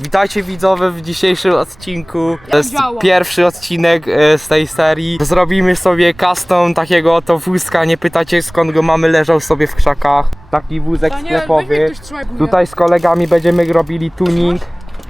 Witajcie widzowie w dzisiejszym odcinku. To jest działa? pierwszy odcinek e, z tej serii. Zrobimy sobie custom takiego oto wózka. Nie pytacie skąd go mamy, leżał sobie w krzakach. Taki wózek Daniel, sklepowy. weź mnie ktoś trzymaj górę. Tutaj z kolegami będziemy robili tuning.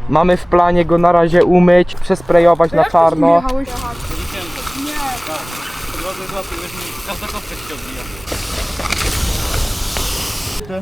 Mamy w planie go na razie umyć, przesprejować na jak ty czarno. jechałeś? Aha,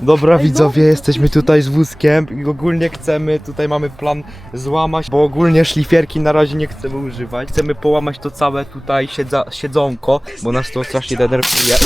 Dobra widzowie, jesteśmy tutaj z wózkiem i ogólnie chcemy, tutaj mamy plan złamać, bo ogólnie szlifierki na razie nie chcemy używać. Chcemy połamać to całe tutaj siedza, siedzonko, bo nas to strasznie denerwuje.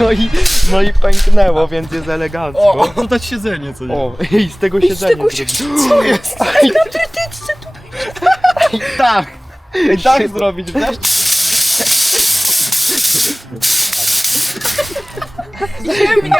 No i, no i pęknęło, więc jest elegancko. O, oddać siedzenie, co nie? O, i z tego siedzenia zrobić. Co jest? tak! Ej, tak zrobić, wiesz?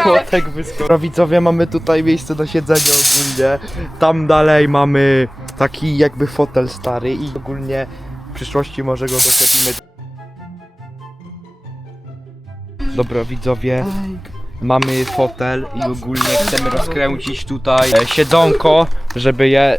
Kotek wyskoro. Widzowie, mamy tutaj miejsce do siedzenia ogólnie. Tam dalej mamy taki jakby fotel stary i ogólnie w przyszłości może go doczepimy. Dobra widzowie, mamy fotel i ogólnie chcemy rozkręcić tutaj e, siedzonko, żeby je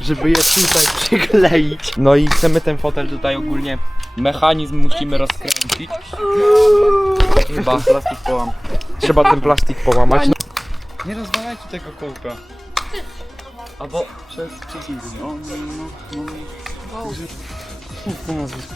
żeby je tutaj przykleić. No i chcemy ten fotel tutaj ogólnie mechanizm musimy rozkręcić. Chyba Plastik połam. trzeba ten plastik połamać. No, Nie rozwalajcie tego kołka. Albo przez, przez nigdy. No, no, no, no. Po nazwisku.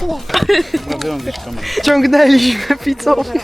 Dobra, wyłączysz kamerę. ciągnęliśmy widzowie. On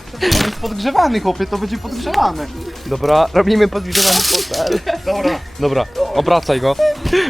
jest podgrzewany, chłopie, to będzie podgrzewane. Dobra, robimy podgrzewany fotel. Dobra. Dobra, obracaj go.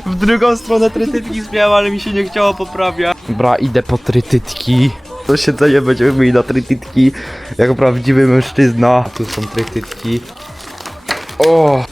W drugą stronę trytytki zmiał, ale mi się nie chciało poprawiać. Dobra, idę po trytytki. To siedzenie będziemy mieli na trytytki, jak prawdziwy mężczyzna. Tu są trytytki. O!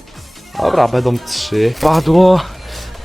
Dobra, będą trzy. Padło.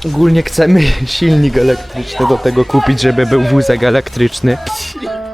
Ogólnie chcemy silnik elektryczny do tego kupić, żeby był wózek elektryczny.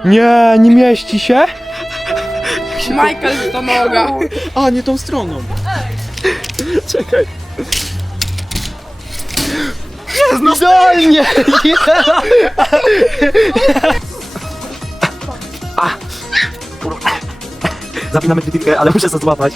Nie, nie mieści się? Michael to noga. A, nie tą stroną. Czekaj. Jest no! Zapinamy trytytkę, ale muszę to złapać.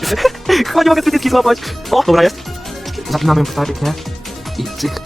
Chyba nie mogę trytytki złapać. O, dobra jest. Zapinamy ją tutaj pięknie. I cyk.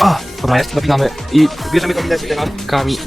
A, dobra jest, zapinamy. I bierzemy kombinację teraz. Kami.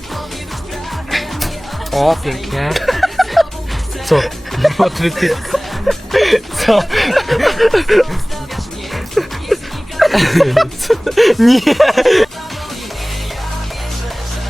O, pięknie. Co? Po trytytku. Co? Nie!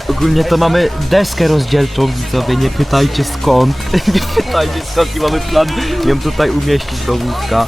Ogólnie to mamy deskę rozdzielczą widzowie, nie pytajcie skąd. Nie pytajcie skąd i mamy plan ją tutaj umieścić do wózka.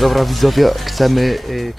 Dobra widzowie, chcemy y,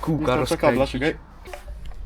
kółka Czekaj, kabla, rozkręcić. czekaj.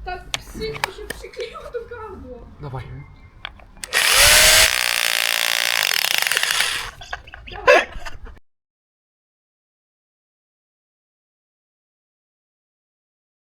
Tak, synku się przykleiło do gardła. Dawaj.